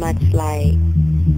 much like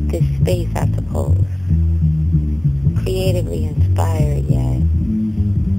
this space, I suppose. Creatively inspired, yet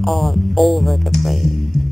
all over the place.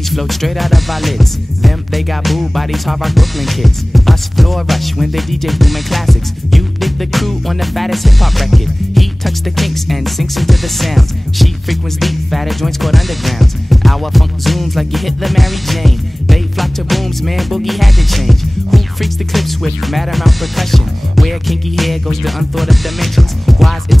Float straight out of our lids. Them, they got booed by these hard rock Brooklyn kids. Us floor rush when they DJ booming classics. You dig the crew on the fattest hip hop record. He tucks the kinks and sinks into the sounds. She frequents deep, fatter joints called undergrounds. Our funk zooms like you hit the Mary Jane. They flock to booms, man, boogie had to change. Who freaks the clips with mad amount percussion? Where kinky hair goes to unthought of dimensions. Why is it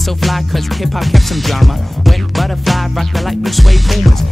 so fly? Cause hip hop kept some drama. When butterfly rock the light blue suede pumas.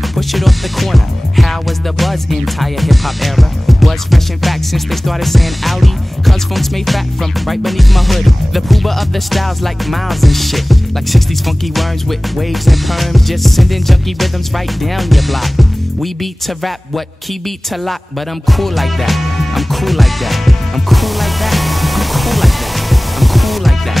Push it off the corner. How was the buzz entire hip hop era? Was fresh in fact since they started saying Audi. Cause funk's made fat from right beneath my hood. The pooba of the styles like miles and shit. Like 60s funky worms with waves and perms. Just sending junky rhythms right down your block. We beat to rap, what key beat to lock, but I'm cool like that. I'm cool like that. I'm cool like that. I'm cool like that. I'm cool like that.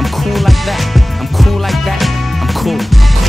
I'm cool like that. I'm cool like that. I'm cool. I'm cool.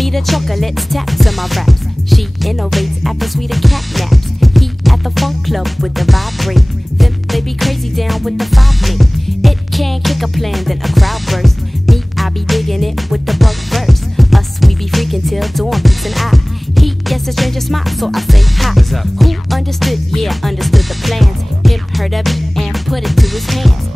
Beat the chocolates, taps on my raps. She innovates after sweeter cat naps. He at the funk club with the vibrate. Them they be crazy down with the five link. It can kick a plan, then a crowd burst. Me, I be digging it with the bug verse. Us, we be freaking till dawn, peace and I. He gets a stranger smile, so I say hi. Who understood? Yeah, understood the plans. Him heard of it and put it to his hands.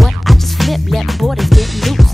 What I just flip, let borders get loose.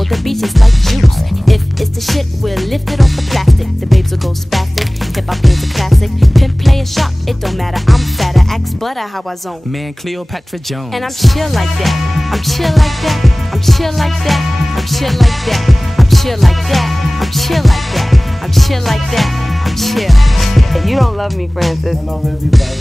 Out to consume all the beaches like juice. If it's the shit, we'll lift it off the plastic. The babes will go spastic. Hip hop is a classic. Pimp play a shot, it don't matter. I'm fatter, axe butter, how I zone. Man, Cleopatra Jones. And I'm chill like that. I'm chill like that. I'm chill like that. I'm chill like that. I'm chill like that. I'm chill like that. I'm chill like that. I'm chill. You don't love me, Francis. I love everybody.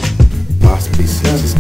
Must be serious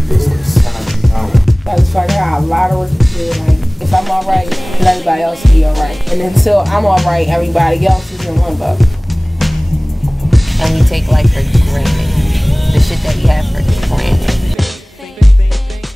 business. That's fucking out a lot of work to do. Like, if I'm alright, then everybody else will be alright. And until I'm alright, everybody else is in limbo. And we take life for granted. The shit that we have for granted.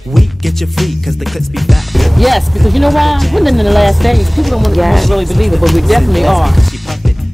We get you free because the clips be back. Yes, because you know why? We're living in the last days. People don't want to yes. really believe it, but we definitely are.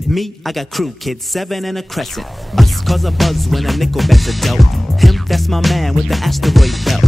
Me, I got crew kids, seven and a crescent. Us cause a buzz when a nickel bets a dope. Him, that's my man with the asteroid belt.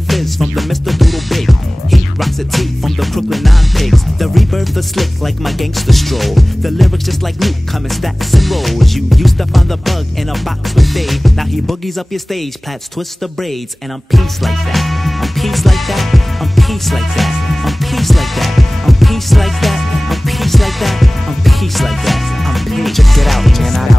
They fizz from the Mr. Doodlebug. He rocks a tee from the Brooklyn Nine Pigs. The rebirth is slick like my gangster stroll. The lyrics just like Luke, coming stacks and rolls. You used to find the bug in a box with Dave. Now he boogies up your stage, plats twist the braids, and I'm peace like that. I'm peace like that. I'm peace like that. I'm peace like that. I'm peace like that. I'm peace like that. I'm peace like that. I'm peace. Check it out, man. I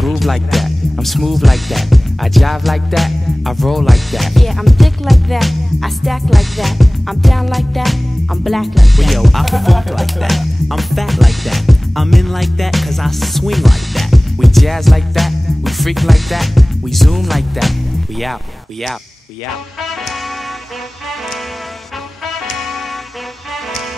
groove like that. I'm smooth like that. I jive like that. I roll like that. Yeah, I'm thick like that. I stack like that. I'm down like that. I'm black like that. Well, yo, I funk like that. I'm fat like that. I'm in like that cause I swing like that. We jazz like that. We freak like that. We zoom like that. We out. We out. We out.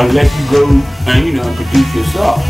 Unless you go and you know produce yourself.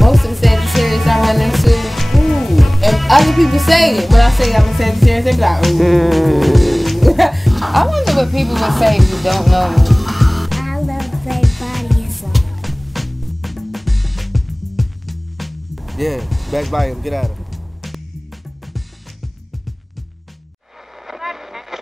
Most of the Sagittarius I run into, ooh, and other people say it. When I say I'm a Sagittarius, they be like, ooh. I wonder what people would say if who don't know me. I love play body and song. Yeah, back by him. Get at him.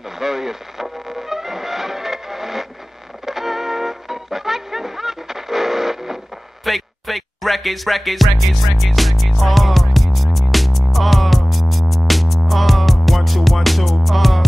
The various records, records, records, records, records. Uh, uh, uh, one, two, one, two, uh,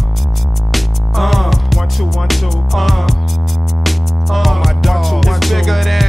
uh, one, two, one, two, uh, uh, my dog, one, two. bigger than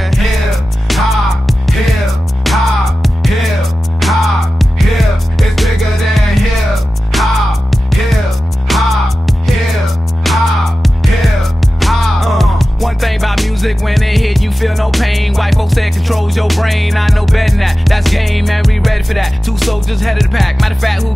that controls your brain. I know better than that. That's game, man. We ready for that. Two soldiers head of the pack. Matter of fact, who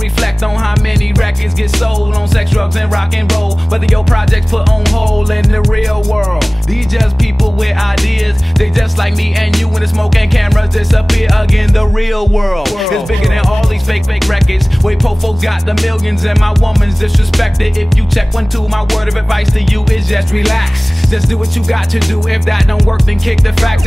reflect on how many records get sold on sex, drugs, and rock and roll. Whether your projects put on hold in the real world. These just people with ideas. They just like me and you when the smoke and cameras disappear again. The real world is bigger than all these fake, fake records. Wait, po folks got the millions and my woman's disrespected. If you check one, two, my word of advice to you is just relax. Just do what you got to do. If that don't work, then kick the fact.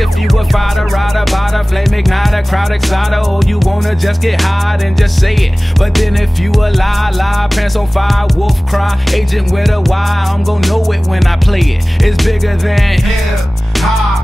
If you a fighter, rider, bada, flame igniter, crowd exciter, or you wanna just get high, and just say it. But then if you a lie, lie, pants on fire, wolf cry, agent with a Y, I'm gonna know it when I play it. It's bigger than hip hop,